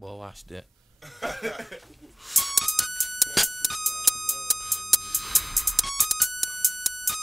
Boy, watch that.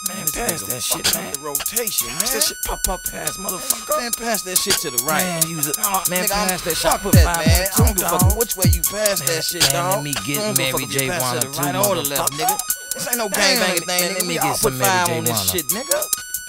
Man, pass that shit, man. The rotation, man. That shit pop up past, motherfucker. Man, pass that shit to the right. Man, use it. Oh, man, nigga, I'm- pass that shit. fuck that, man. I don't give a fuck which way you pass that shit, man, dog. let me get don't give a Mary J. Wanna to the right or the left, nigga. This ain't no gangbanging man, thing, let me get some Mary J. on this Wanna. shit, nigga.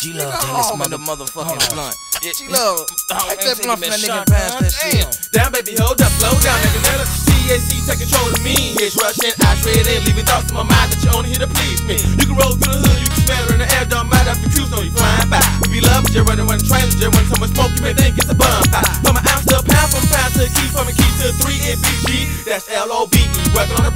G Nigga, I'm this the motherfucking blunt. Yeah, G yeah. Love, Oh, take that take blunt from that nigga pass that shit. Down, baby, hold up, slow down, nigga. Now TAC take control of me. It's rushing, I shred in, leaving thoughts in my mind that you only here to please me. You can roll through the hood,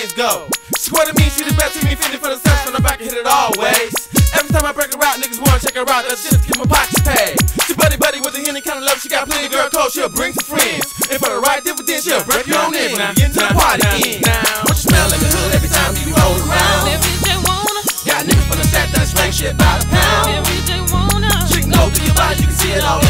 be quick, let the things go. Square to me, see the best, see me feeling for the steps from the back and hit it always. Every time I break her out, niggas wanna check her out, that shit keep my pockets paid. She buddy buddy with the henny kind of love, she got plenty of girl code, she'll bring some friends. And for the right dividend, she'll break you on in when we get to the party end. What you smell in the hood every time you roll around? Every day wanna, Got niggas from the set that slang shit by the pound. every day wanna, She can go through your body, you can see it all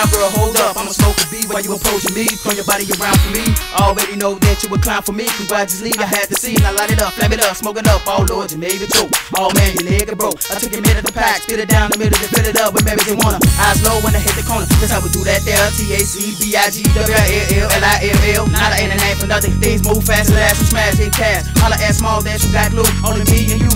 Around, girl, hold up. I'ma smoke a B while you approaching me. Turn your body around for me. Already know that you climb for me. Congratulations, I had to see. Now light it up, flame it up, smoke it up. Oh Lord, you made it choke. Oh man, your it broke. I took your of the pack, spit it down the middle, then fill it up with Mary J. Wanna. Eyes low when I hit the corner. That's how we do that there. T A C B I G W I L L I M L. Not an name for nothing. Things move fast, last we smash, hit cash. Holla at small dash, you got glue. Only me and you.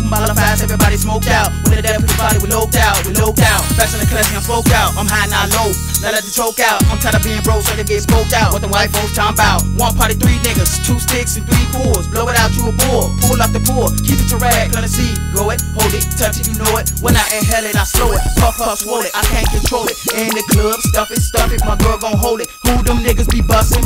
Fast, everybody smoked out. When the the body, we loped out. We loped out. In the class, I'm smoked out. I'm high, not low. Now let the choke out. I'm tired of being broke, so they get smoked out. What the white folks talking about? One party, three niggas, two sticks and three pulls. Blow it out, you a bull. Pull up the pool. Keep it to rag, it see. Go it, hold it, touch it, you know it. When I inhale it, I slow it. Puff, puff, swole it. I can't control it. In the club, stuff it, stuff it. My girl gon' hold it. Who them niggas be bustin',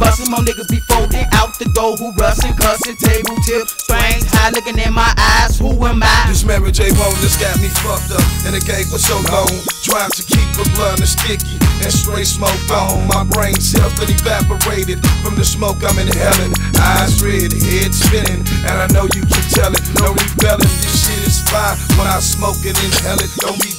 bustin'? My niggas be folding out the door. Who russin', cussin', table tip, strange. High looking in my eyes. Who am I? This Mary J. Bonus got me fucked up in the game for so long. Trying to keep the blunt and sticky and straight smoke on. My brain cells been evaporated from the smoke I'm inhaling. Eyes red, head spinning, and I know you can tell it. No rebelling, this shit is fine when I smoke it, inhale it. Don't be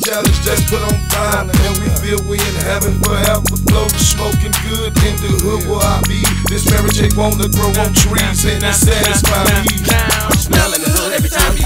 jealous, just put on fine. And we feel we in heaven forever. Flow smoking good in the hood where I be. This Mary J. wanna grow on trees and it satisfy me. What you smell in the hood every time you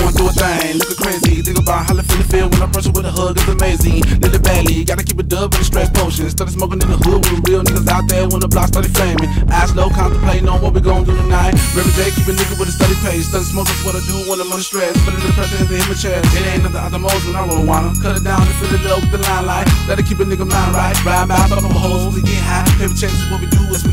Mary J wanna go and do a thing. Looking crazy, think about how I feel feel when I brush it with a hug, it's amazing. Lily Bailey, gotta keep it dub with a stress potion. Started smoking in the hood with real niggas out there when the block started flaming. Eyes low, contemplating on what we gon' do tonight. Mary J keep a nigga with a steady pace. Study smoking what I do when I'm under stress. Feeling the pressure into him a chest. It ain't nothing out the most when I roll a wanna. Cut it down and fill it up with the limelight. It keep a nigga mind right. Ride by, fuck up a hoes, we get high. Paper is what we do as we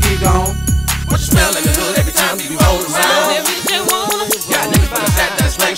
get gone. What you smell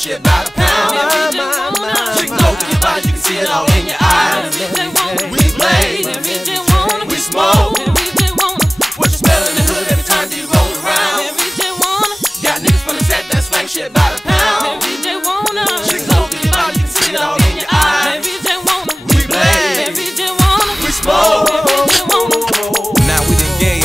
shit by the pound. every day wanna, She can go through your body, you can see it all in your eyes. every day wanna, We play. every day wanna, We smoke. every day wanna, What you smell in the hood every time you roll around? every day wanna, Got niggas from the set that slang shit by the pound. every day wanna, She can your body, you can see it all in your eyes. every day wanna, We play. every day wanna, We smoke. every day wanna. Now we done gave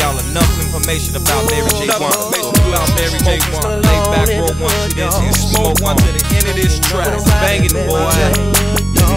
y'all enough information about Mary J. Wanna. About Mary J. Wanna. Lay back, roll one to this smoke one to the end of this track. Banging boy.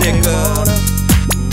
Nigga.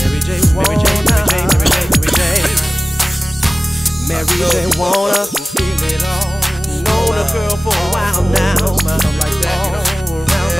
Mary J. Mary J. Mary J. Mary J. Mary J. Mary J. Wanna feel it all. Know the girl for a while now. Like that, you know. Uh, Around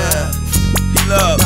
my Love.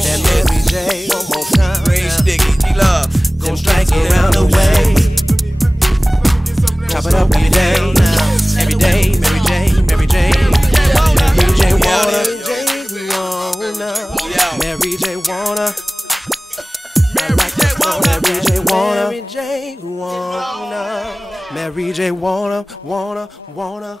Mary J. wanna, Mary J. Wanna, Mary J. Wanna, wanna, wanna.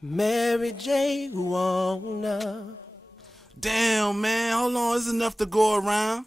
Mary J. Wanna. Damn, man, hold on, it's enough to go around.